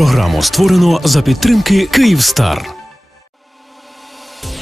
Програму створено за підтримки Київстар.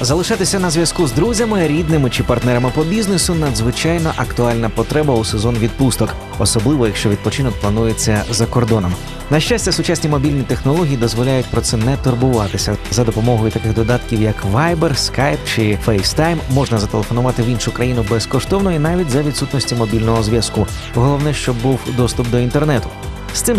Залишатися на зв'язку з друзями, рідними чи партнерами по бізнесу надзвичайно актуальна потреба у сезон відпусток, особливо якщо відпочинок планується за кордоном. На щастя, сучасні мобільні технології дозволяють про це не турбуватися. За допомогою таких додатків, як Viber, Skype чи FaceTime, можна зателефонувати в іншу країну безкоштовно і навіть за відсутності мобільного зв'язку. Головне, щоб був доступ до інтернету. З цим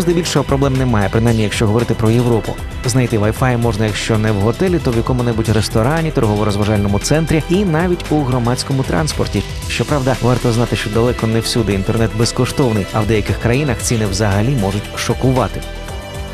здебільшого проблем немає, принаймні, якщо говорити про Європу. Знайти Wi-Fi можна, якщо не в готелі, то в якому-небудь ресторані, торгово-розважальному центрі і навіть у громадському транспорті. Щоправда, варто знати, що далеко не всюди інтернет безкоштовний, а в деяких країнах ціни взагалі можуть шокувати.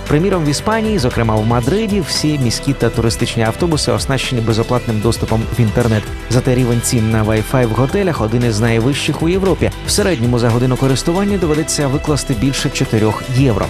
Приміром, в Іспанії, зокрема в Мадриді, всі міські та туристичні автобуси оснащені безоплатним доступом в інтернет. Зате рівень цін на Wi-Fi в готелях один із найвищих у Європі. В середньому за годину користування доведеться викласти більше 4 євро.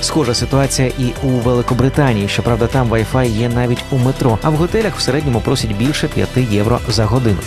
Схожа ситуація і у Великобританії. Щоправда, там Wi-Fi є навіть у метро, а в готелях в середньому просять більше 5 євро за годину.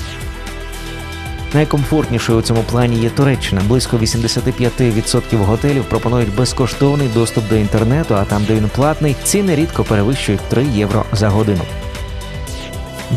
Найкомфортнішою у цьому плані є Туреччина. Близько 85% готелів пропонують безкоштовний доступ до інтернету, а там, де він платний, ціни рідко перевищують 3 євро за годину.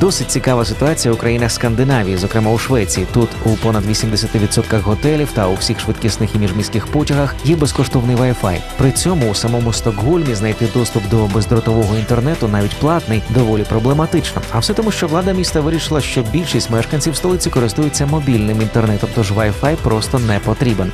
Досить цікава ситуація у країнах Скандинавії, зокрема у Швеції. Тут у понад 80% готелів та у всіх швидкісних і міжміських потягах є безкоштовний Wi-Fi. При цьому у самому Стокгольмі знайти доступ до бездротового інтернету, навіть платний, доволі проблематично. А все тому, що влада міста вирішила, що більшість мешканців столиці користуються мобільним інтернетом, тож Wi-Fi просто не потрібен.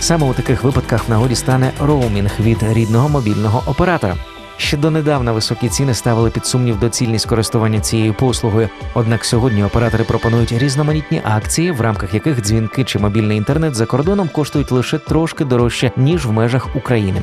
Саме у таких випадках в нагоді стане роумінг від рідного мобільного оператора. Ще донедавна високі ціни ставили під сумнів доцільність користування цією послугою. Однак сьогодні оператори пропонують різноманітні акції, в рамках яких дзвінки чи мобільний інтернет за кордоном коштують лише трошки дорожче ніж в межах України.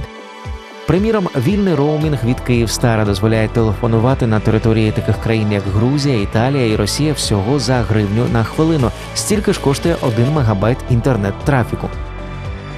Приміром, вільний роумінг від Київстара дозволяє телефонувати на території таких країн, як Грузія, Італія і Росія всього за гривню на хвилину. Стільки ж коштує 1 мегабайт інтернет-трафіку.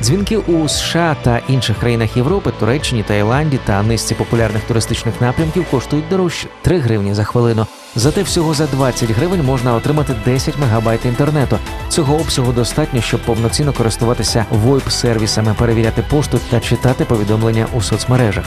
Дзвінки у США та інших країнах Європи, Туреччині, Таїланді та низці популярних туристичних напрямків коштують дорожче 3 гривні за хвилину. Зате всього за 20 гривень можна отримати 10 мегабайт інтернету. Цього обсягу достатньо, щоб повноцінно користуватися voip сервісами перевіряти пошту та читати повідомлення у соцмережах.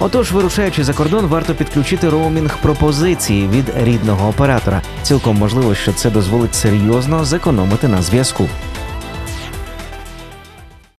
Отож, вирушаючи за кордон, варто підключити роумінг пропозиції від рідного оператора. Цілком можливо, що це дозволить серйозно зекономити на зв'язку.